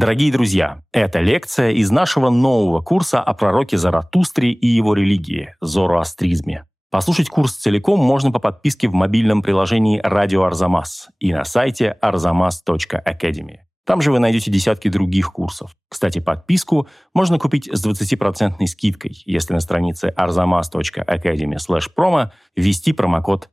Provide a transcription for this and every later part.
Дорогие друзья, это лекция из нашего нового курса о пророке Заратустре и его религии – зороастризме. Послушать курс целиком можно по подписке в мобильном приложении «Радио Арзамас» и на сайте arzamas.academy. Там же вы найдете десятки других курсов. Кстати, подписку можно купить с 20% скидкой, если на странице arzamas.academy promo ввести промокод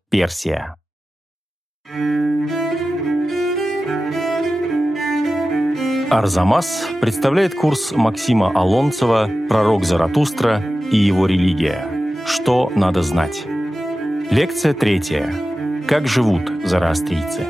«Персия». Арзамас представляет курс Максима Алонцева «Пророк Заратустра и его религия. Что надо знать?» Лекция третья. Как живут зороастрийцы?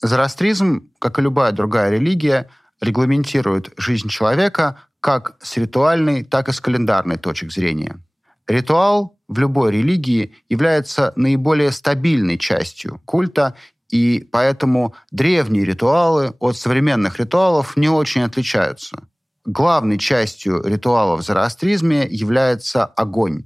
Зороастризм, как и любая другая религия, регламентирует жизнь человека как с ритуальной, так и с календарной точек зрения – Ритуал в любой религии является наиболее стабильной частью культа, и поэтому древние ритуалы от современных ритуалов не очень отличаются. Главной частью ритуалов в зороастризме является огонь.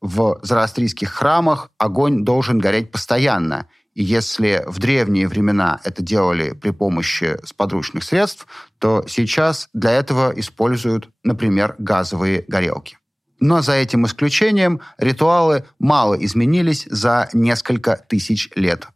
В зороастрийских храмах огонь должен гореть постоянно. И если в древние времена это делали при помощи сподручных средств, то сейчас для этого используют, например, газовые горелки. Но за этим исключением ритуалы мало изменились за несколько тысяч лет.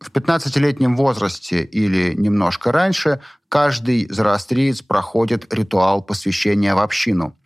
В 15-летнем возрасте или немножко раньше каждый зороастриец проходит ритуал посвящения в общину.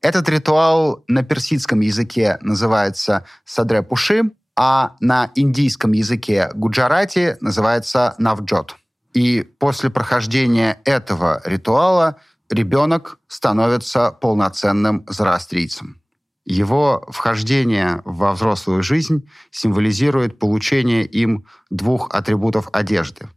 Этот ритуал на персидском языке называется садре-пуши, а на индийском языке гуджарати называется навджот. И после прохождения этого ритуала ребенок становится полноценным зороастрийцем. Его вхождение во взрослую жизнь символизирует получение им двух атрибутов одежды.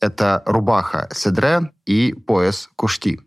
Это рубаха седре и пояс кушти.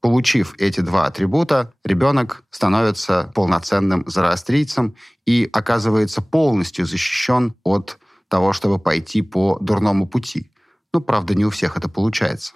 Получив эти два атрибута, ребенок становится полноценным зороастрийцем и оказывается полностью защищен от того, чтобы пойти по дурному пути. Ну, правда, не у всех это получается.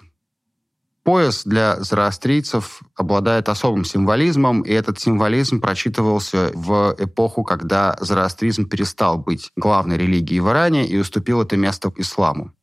Пояс для зороастрийцев обладает особым символизмом, и этот символизм прочитывался в эпоху, когда зороастризм перестал быть главной религией в Иране и уступил это место исламу.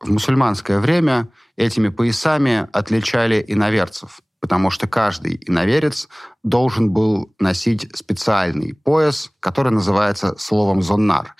В мусульманское время этими поясами отличали иноверцев, потому что каждый иноверец должен был носить специальный пояс, который называется словом «зоннар».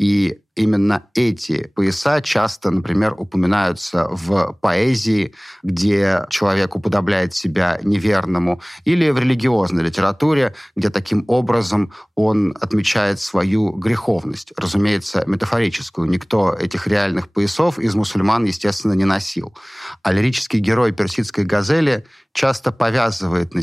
И именно эти пояса часто, например, упоминаются в поэзии, где человек уподобляет себя неверному, или в религиозной литературе, где таким образом он отмечает свою греховность. Разумеется, метафорическую. Никто этих реальных поясов из мусульман, естественно, не носил. А лирический герой персидской газели часто повязывает на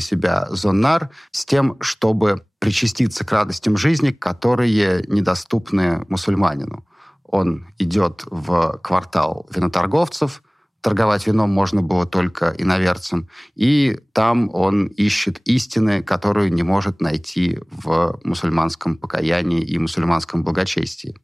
себя зоннар с тем, чтобы причаститься к радостям жизни, которые недоступны мусульманину. Он идет в квартал виноторговцев, торговать вином можно было только иноверцам, и там он ищет истины, которую не может найти в мусульманском покаянии и мусульманском благочестии.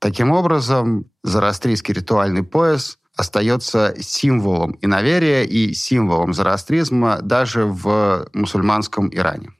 Таким образом, зороастрийский ритуальный пояс остается символом иноверия и символом зороастризма даже в мусульманском Иране.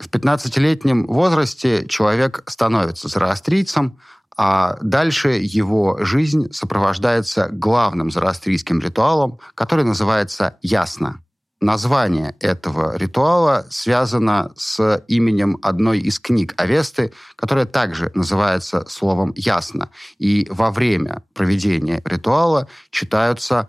В 15-летнем возрасте человек становится зороастрийцем, а дальше его жизнь сопровождается главным зороастрийским ритуалом, который называется «ясно». Название этого ритуала связано с именем одной из книг Авесты, которая также называется словом «ясно». И во время проведения ритуала читаются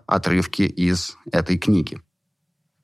отрывки из этой книги.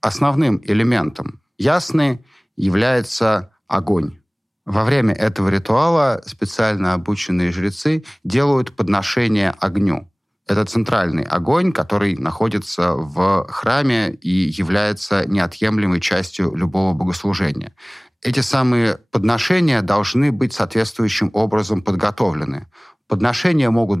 Основным элементом «ясны» является огонь. Во время этого ритуала специально обученные жрецы делают подношение огню. Это центральный огонь, который находится в храме и является неотъемлемой частью любого богослужения. Эти самые подношения должны быть соответствующим образом подготовлены. Подношения могут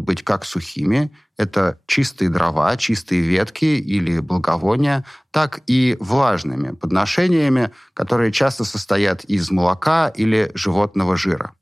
быть как сухими, это чистые дрова, чистые ветки или благовония, так и влажными подношениями, которые часто состоят из молока или животного жира.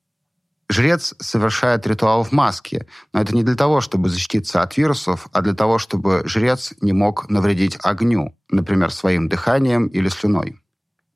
Жрец совершает ритуал в маске, но это не для того, чтобы защититься от вирусов, а для того, чтобы жрец не мог навредить огню, например, своим дыханием или слюной.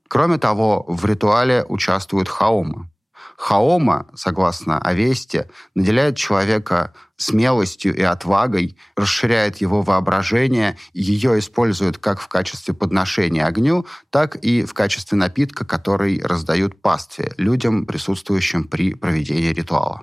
Кроме того, в ритуале участвуют хаомы. Хаома, согласно Авесте, наделяет человека смелостью и отвагой, расширяет его воображение, ее используют как в качестве подношения огню, так и в качестве напитка, который раздают пастве, людям, присутствующим при проведении ритуала.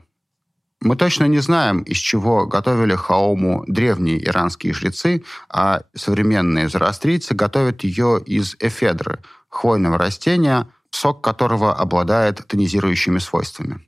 Мы точно не знаем, из чего готовили хаому древние иранские жрецы, а современные зороастрийцы готовят ее из эфедры, хвойного растения, сок которого обладает тонизирующими свойствами.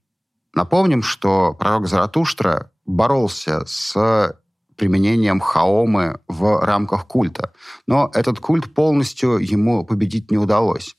Напомним, что пророк Заратуштра боролся с применением хаомы в рамках культа, но этот культ полностью ему победить не удалось.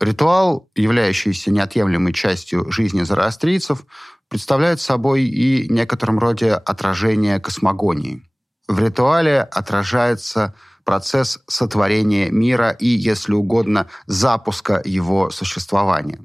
Ритуал, являющийся неотъемлемой частью жизни зороастрийцев, представляет собой и некотором роде отражение космогонии. В ритуале отражается процесс сотворения мира и, если угодно, запуска его существования.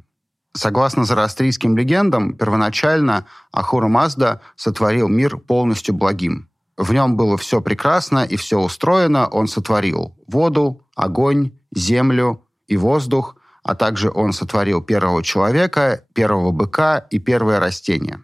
Согласно зороастрийским легендам, первоначально Ахура Мазда сотворил мир полностью благим. В нем было все прекрасно и все устроено. Он сотворил воду, огонь, землю и воздух, а также он сотворил первого человека, первого быка и первое растение.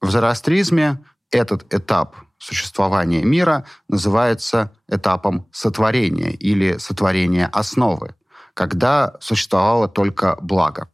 В зороастризме этот этап существования мира называется этапом сотворения или сотворения основы, когда существовало только благо.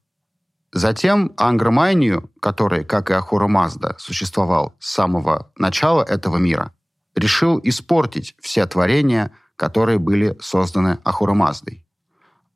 Затем Ангромайнию, который, как и Ахура Мазда, существовал с самого начала этого мира, решил испортить все творения, которые были созданы Ахура Маздой.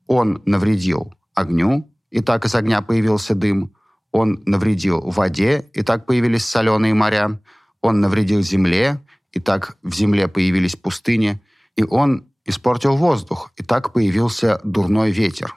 Он навредил огню, и так из огня появился дым. Он навредил воде, и так появились соленые моря. Он навредил земле, и так в земле появились пустыни. И он испортил воздух, и так появился дурной ветер.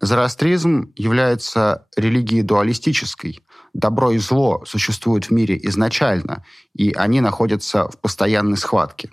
Зороастризм является религией дуалистической. Добро и зло существуют в мире изначально, и они находятся в постоянной схватке.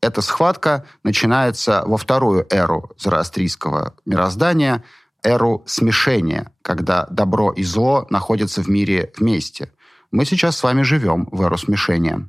Эта схватка начинается во вторую эру зороастрийского мироздания, эру смешения, когда добро и зло находятся в мире вместе. Мы сейчас с вами живем в эру смешения.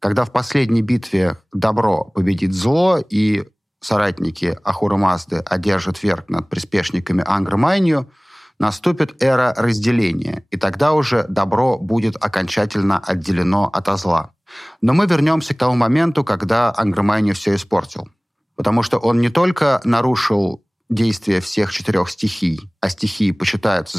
Когда в последней битве добро победит зло, и соратники Ахура Мазды одержат верх над приспешниками Ангра Майнью, наступит эра разделения, и тогда уже добро будет окончательно отделено от зла. Но мы вернемся к тому моменту, когда Ангромайни все испортил. Потому что он не только нарушил действия всех четырех стихий, а стихии почитаются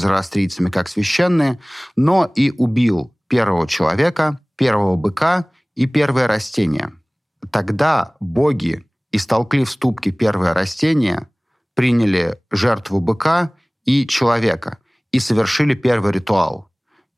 зороастрийцами как священные, но и убил первого человека, первого быка и первое растение. Тогда боги истолкли в ступке первое растение, приняли жертву быка и человека и совершили первый ритуал.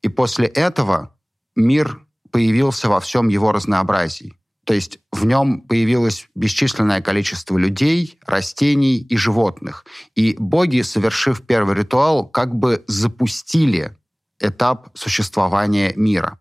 И после этого мир появился во всем его разнообразии. То есть в нем появилось бесчисленное количество людей, растений и животных. И боги, совершив первый ритуал, как бы запустили этап существования мира.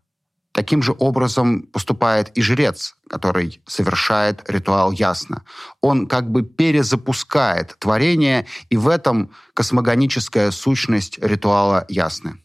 Таким же образом поступает и жрец, который совершает ритуал ясно. Он как бы перезапускает творение, и в этом космогоническая сущность ритуала ясна.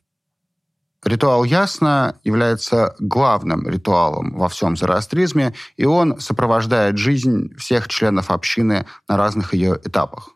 Ритуал ясно является главным ритуалом во всем зороастризме, и он сопровождает жизнь всех членов общины на разных ее этапах.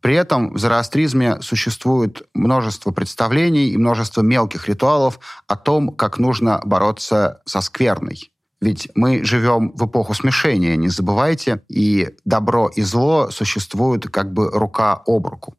При этом в зороастризме существует множество представлений и множество мелких ритуалов о том, как нужно бороться со скверной. Ведь мы живем в эпоху смешения, не забывайте, и добро и зло существуют как бы рука об руку.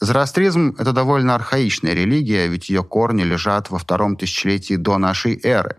Зороастризм – это довольно архаичная религия, ведь ее корни лежат во втором тысячелетии до нашей эры.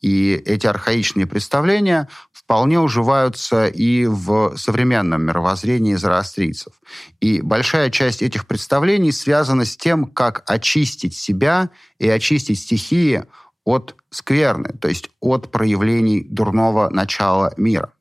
И эти архаичные представления вполне уживаются и в современном мировоззрении зороастрийцев. И большая часть этих представлений связана с тем, как очистить себя и очистить стихии от скверны, то есть от проявлений дурного начала мира.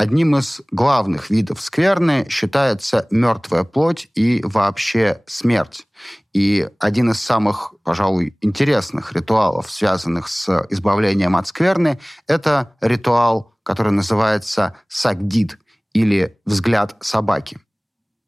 Одним из главных видов скверны считается мертвая плоть и вообще смерть. И один из самых, пожалуй, интересных ритуалов, связанных с избавлением от скверны, это ритуал, который называется сагдид или взгляд собаки.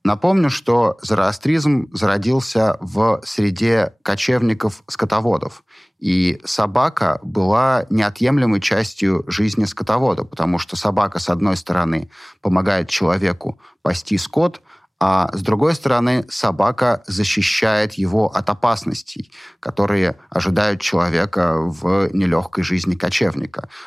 Напомню, что зороастризм зародился в среде кочевников-скотоводов. И собака была неотъемлемой частью жизни скотовода, потому что собака, с одной стороны, помогает человеку пасти скот, а с другой стороны собака защищает его от опасностей, которые ожидают человека в нелегкой жизни кочевника.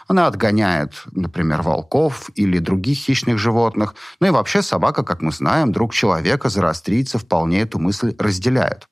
Она отгоняет, например, волков или других хищных животных. Ну и вообще собака, как мы знаем, друг человека, зороастрийцы вполне эту мысль разделяют.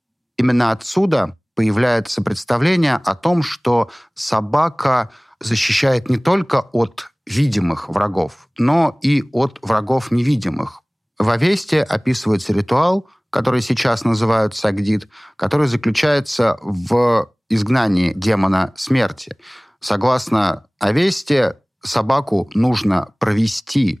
Именно отсюда появляется представление о том, что собака защищает не только от видимых врагов, но и от врагов невидимых, в Авесте описывается ритуал, который сейчас называют Сагдит, который заключается в изгнании демона смерти. Согласно Авесте, собаку нужно провести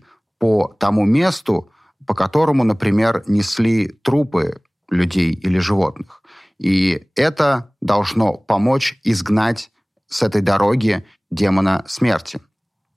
по тому месту, по которому, например, несли трупы людей или животных. И это должно помочь изгнать с этой дороги демона смерти.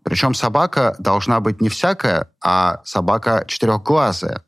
Причем собака должна быть не всякая, а собака четырехглазая.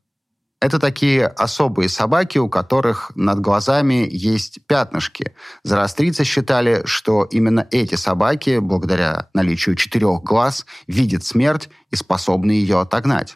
Это такие особые собаки, у которых над глазами есть пятнышки. Зороастрийцы считали, что именно эти собаки, благодаря наличию четырех глаз, видят смерть и способны ее отогнать.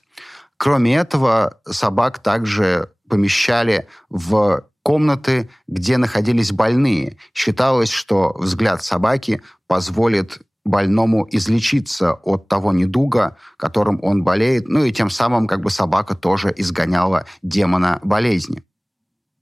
Кроме этого, собак также помещали в комнаты, где находились больные. Считалось, что взгляд собаки позволит больному излечиться от того недуга, которым он болеет, ну и тем самым как бы собака тоже изгоняла демона болезни.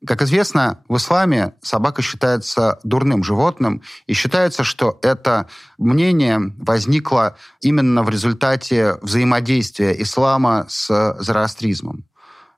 Как известно, в исламе собака считается дурным животным, и считается, что это мнение возникло именно в результате взаимодействия ислама с зороастризмом.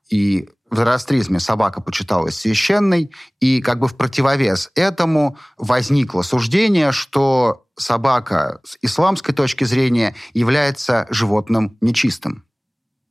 И в зороастризме собака почиталась священной, и как бы в противовес этому возникло суждение, что собака с исламской точки зрения является животным нечистым.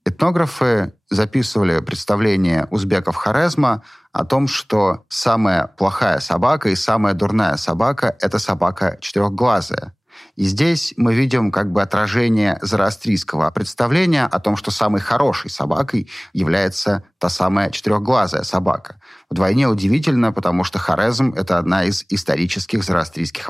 Этнографы записывали представление узбеков Хорезма о том, что самая плохая собака и самая дурная собака – это собака четырехглазая. И здесь мы видим как бы отражение зороастрийского представления о том, что самой хорошей собакой является та самая четырехглазая собака. Вдвойне удивительно, потому что Хорезм – это одна из исторических зороастрийских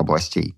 областей.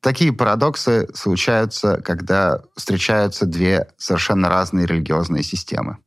Такие парадоксы случаются, когда встречаются две совершенно разные религиозные системы.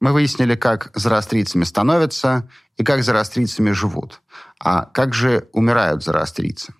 Мы выяснили, как зороастрийцами становятся и как зороастрийцами живут. А как же умирают зороастрийцы?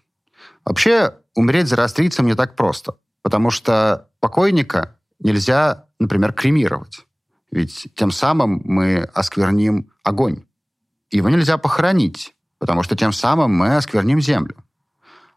Вообще, умереть зороастрийцам не так просто, потому что покойника нельзя, например, кремировать. Ведь тем самым мы оскверним огонь. Его нельзя похоронить, потому что тем самым мы оскверним землю.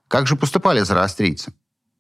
Как же поступали зороастрийцы?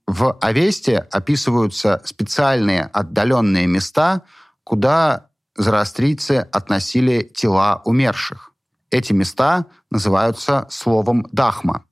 В Авесте описываются специальные отдаленные места, куда зороастрийцы относили тела умерших. Эти места называются словом «дахма».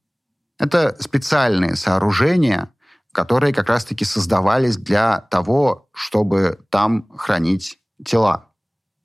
Это специальные сооружения, которые как раз-таки создавались для того, чтобы там хранить тела.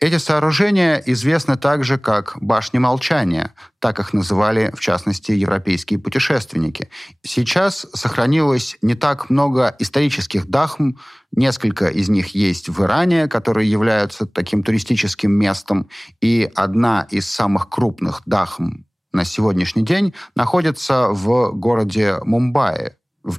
Эти сооружения известны также как «башни молчания», так их называли, в частности, европейские путешественники. Сейчас сохранилось не так много исторических дахм, несколько из них есть в Иране, которые являются таким туристическим местом, и одна из самых крупных дахм на сегодняшний день находится в городе Мумбаи в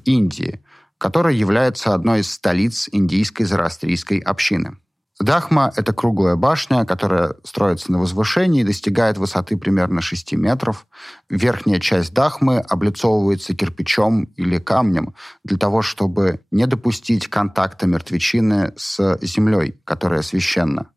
Индии, который является одной из столиц индийской зороастрийской общины. Дахма — это круглая башня, которая строится на возвышении и достигает высоты примерно 6 метров. Верхняя часть Дахмы облицовывается кирпичом или камнем для того, чтобы не допустить контакта мертвечины с землей, которая священна.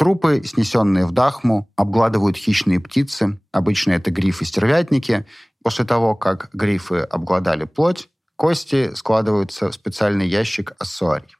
Трупы, снесенные в Дахму, обгладывают хищные птицы. Обычно это грифы-стервятники. После того, как грифы обгладали плоть, кости складываются в специальный ящик ассуарий.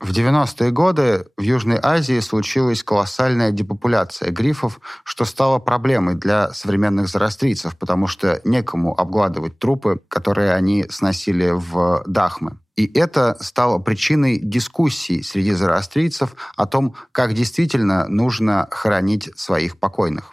В 90-е годы в Южной Азии случилась колоссальная депопуляция грифов, что стало проблемой для современных зороастрийцев, потому что некому обгладывать трупы, которые они сносили в Дахмы. И это стало причиной дискуссий среди зороастрийцев о том, как действительно нужно хоронить своих покойных.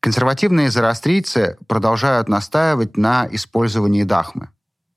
Консервативные зороастрийцы продолжают настаивать на использовании дахмы.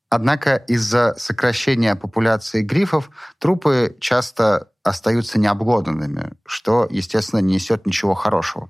Однако из-за сокращения популяции грифов трупы часто остаются необглоданными, что, естественно, не несет ничего хорошего.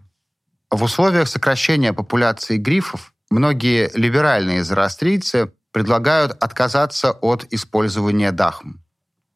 В условиях сокращения популяции грифов многие либеральные зороастрийцы предлагают отказаться от использования дахм.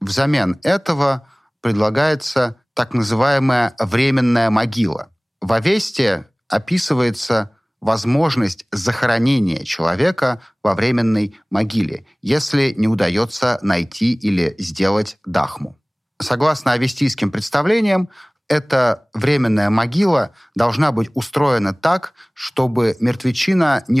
Взамен этого предлагается так называемая временная могила. В Авесте описывается возможность захоронения человека во временной могиле, если не удается найти или сделать дахму. Согласно авестийским представлениям, эта временная могила должна быть устроена так, чтобы мертвечина ни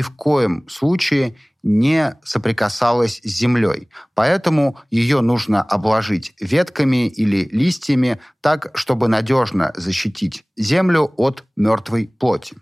в коем случае не соприкасалась с землей. Поэтому ее нужно обложить ветками или листьями так, чтобы надежно защитить землю от мертвой плоти.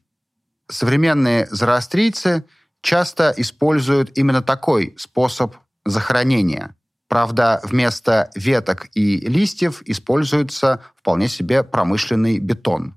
Современные зороастрийцы часто используют именно такой способ захоронения. Правда, вместо веток и листьев используется вполне себе промышленный бетон.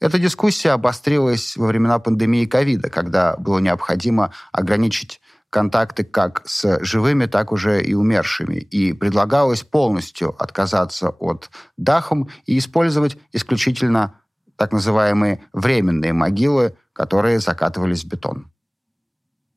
Эта дискуссия обострилась во времена пандемии ковида, когда было необходимо ограничить контакты как с живыми, так уже и умершими. И предлагалось полностью отказаться от дахом и использовать исключительно так называемые временные могилы, которые закатывались в бетон.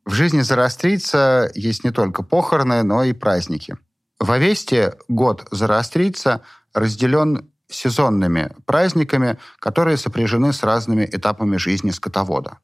В жизни зороастрийца есть не только похороны, но и праздники. В Овесте год зороастрийца разделен сезонными праздниками, которые сопряжены с разными этапами жизни скотовода.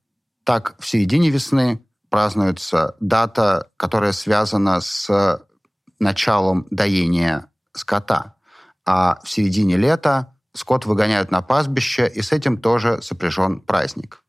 Так, в середине весны празднуется дата, которая связана с началом доения скота, а в середине лета скот выгоняют на пастбище, и с этим тоже сопряжен праздник.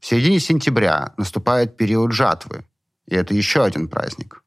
В середине сентября наступает период жатвы, и это еще один праздник.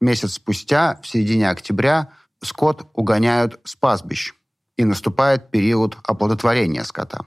Месяц спустя, в середине октября, скот угоняют с пастбищ, и наступает период оплодотворения скота.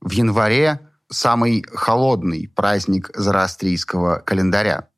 В январе самый холодный праздник зороастрийского календаря.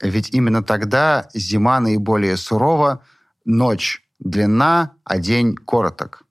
Ведь именно тогда зима наиболее сурова, ночь длинна, а день короток.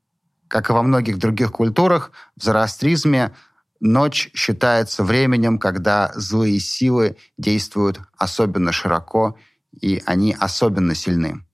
Как и во многих других культурах, в зороастризме Ночь считается временем, когда злые силы действуют особенно широко, и они особенно сильны.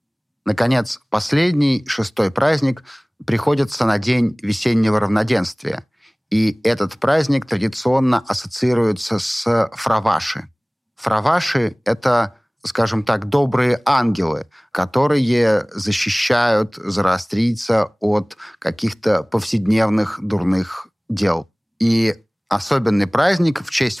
Наконец, последний, шестой праздник приходится на день весеннего равноденствия. И этот праздник традиционно ассоциируется с фраваши. Фраваши — это, скажем так, добрые ангелы, которые защищают зороастрийца от каких-то повседневных дурных дел. И особенный праздник в честь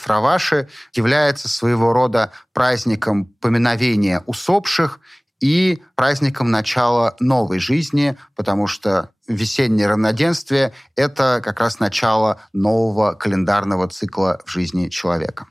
Фраваши является своего рода праздником поминовения усопших и праздником начала новой жизни, потому что весеннее равноденствие — это как раз начало нового календарного цикла в жизни человека.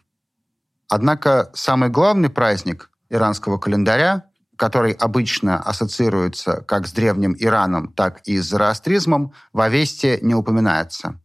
Однако самый главный праздник иранского календаря, который обычно ассоциируется как с древним Ираном, так и с зороастризмом, в Авесте не упоминается.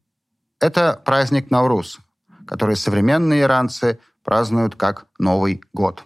Это праздник Наурус, который современные иранцы празднуют как Новый год.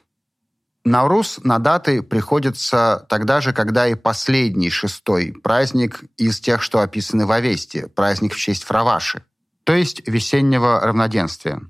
Наурус на даты приходится тогда же, когда и последний шестой праздник из тех, что описаны в Авесте, праздник в честь Фраваши, то есть весеннего равноденствия.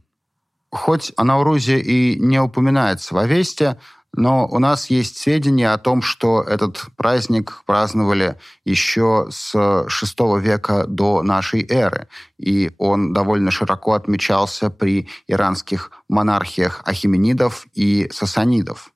Хоть о Nauruзе и не упоминается в Авесте, но у нас есть сведения о том, что этот праздник праздновали еще с VI века до нашей эры, и он довольно широко отмечался при иранских монархиях ахименидов и сасанидов.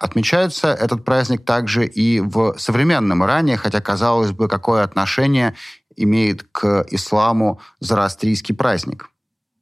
Отмечается этот праздник также и в современном Иране, хотя, казалось бы, какое отношение имеет к исламу зороастрийский праздник.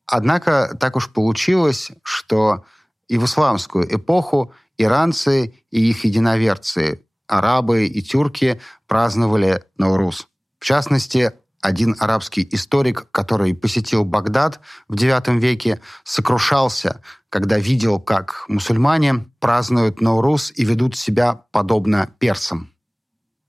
Однако так уж получилось, что и в исламскую эпоху иранцы и их единоверцы, арабы и тюрки, праздновали Наурус. В частности, один арабский историк, который посетил Багдад в IX веке, сокрушался, когда видел, как мусульмане празднуют Наурус и ведут себя подобно персам.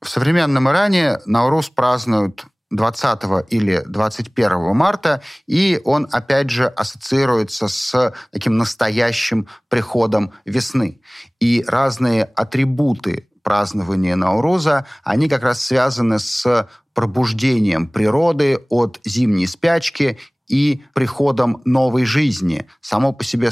В современном Иране Наурус празднуют 20 или 21 марта, и он, опять же, ассоциируется с таким настоящим приходом весны. И разные атрибуты празднования Науруза, они как раз связаны с пробуждением природы от зимней спячки и приходом новой жизни. Само по себе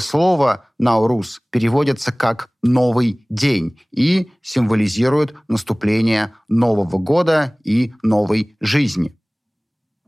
слово «наурус» переводится как «новый день» и символизирует наступление Нового года и новой жизни.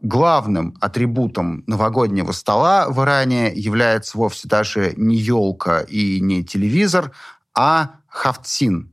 Главным атрибутом новогоднего стола в Иране является вовсе даже не елка и не телевизор, а хафтсин.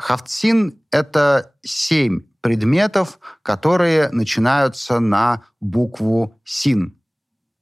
Хавцин — это семь предметов, которые начинаются на букву «син».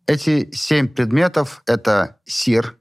Эти семь предметов — это сир,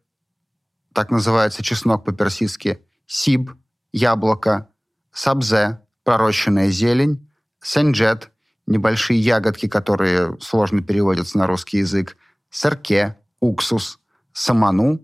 так называется чеснок по-персидски, сиб, яблоко, сабзе, пророщенная зелень, сенджет, небольшие ягодки, которые сложно переводятся на русский язык, серке, уксус, саману,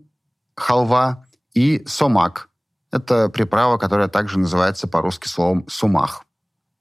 халва и сомак — это приправа, которая также называется по-русски словом «сумах».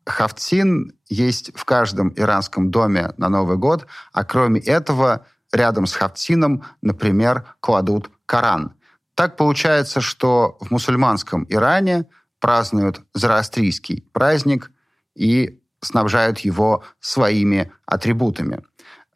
Хавцин есть в каждом иранском доме на Новый год, а кроме этого рядом с хавцином, например, кладут Коран. Так получается, что в мусульманском Иране празднуют зороастрийский праздник и снабжают его своими атрибутами.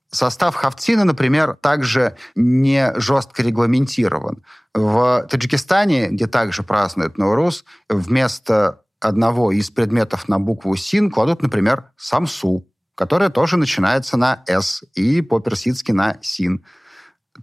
Состав хавцина, например, также не жестко регламентирован. В Таджикистане, где также празднуют Наурус, вместо одного из предметов на букву «син» кладут, например, «самсу», которая тоже начинается на «с» и по-персидски на «син».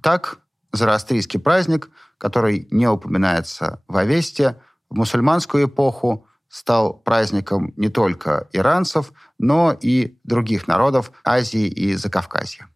Так, зороастрийский праздник, который не упоминается в Авесте, в мусульманскую эпоху стал праздником не только иранцев, но и других народов Азии и Закавказья.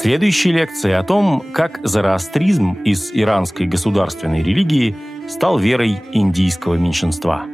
Следующей лекции о том, как зороастризм из иранской государственной религии стал верой индийского меньшинства.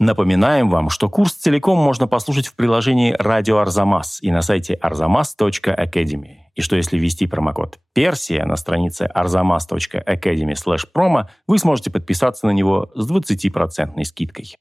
Напоминаем вам, что курс целиком можно послушать в приложении «Радио Арзамас» и на сайте arzamas.academy. И что если ввести промокод «Персия» на странице arzamas.academy/promo, вы сможете подписаться на него с 20% скидкой.